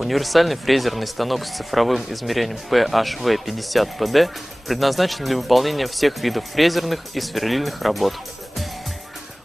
Универсальный фрезерный станок с цифровым измерением PHV50PD предназначен для выполнения всех видов фрезерных и сверлильных работ.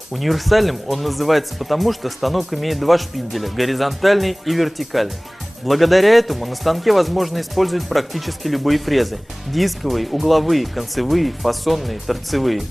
Универсальным он называется потому, что станок имеет два шпинделя – горизонтальный и вертикальный. Благодаря этому на станке возможно использовать практически любые фрезы – дисковые, угловые, концевые, фасонные, торцевые.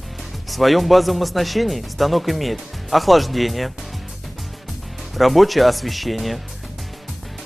В своем базовом оснащении станок имеет охлаждение, рабочее освещение,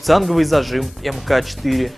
цанговый зажим МК-4,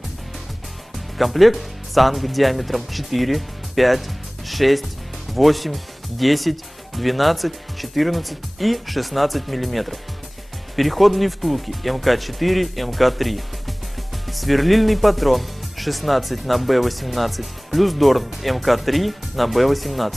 комплект цанг диаметром 4, 5, 6, 8, 10, 12, 14 и 16 мм. Переходные втулки МК-4, МК-3. Сверлильный патрон 16 на Б18 плюс Дорн МК-3 на Б18.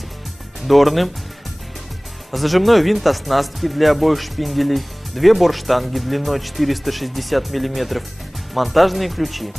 Дорны. Зажимной винт оснастки для обоих шпинделей. Две борштанги длиной 460 мм. Монтажные ключи.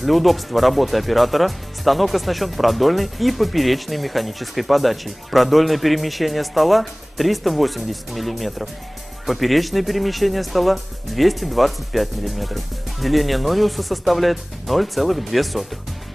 Для удобства работы оператора станок оснащен продольной и поперечной механической подачей. Продольное перемещение стола 380 мм. Поперечное перемещение стола 225 мм. Деление нориуса составляет 0,2.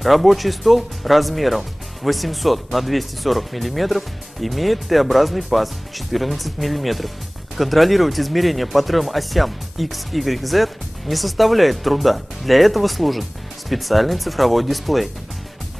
Рабочий стол размером 800 на 240 мм имеет Т-образный паз 14 мм. Контролировать измерения по трем осям X, Y, Z не составляет труда. Для этого служит специальный цифровой дисплей.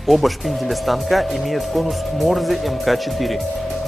Оба шпинделя станка имеют конус Морзе МК4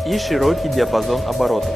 и широкий диапазон оборотов.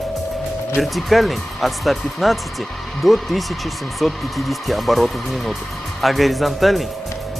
Вертикальный от 115 до 1750 оборотов в минуту, а горизонтальный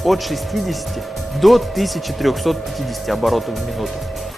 от 60 до 1350 оборотов в минуту.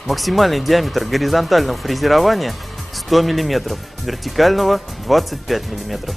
Максимальный диаметр горизонтального фрезерования 100 мм, вертикального 25 мм.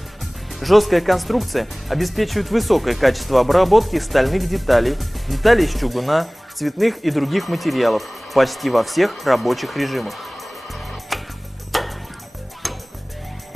Жесткая конструкция обеспечивает высокое качество обработки стальных деталей, деталей из чугуна, цветных и других материалов почти во всех рабочих режимах.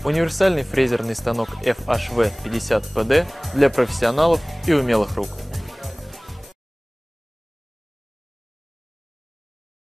Универсальный фрезерный станок FHV50PD для профессионалов и умелых рук.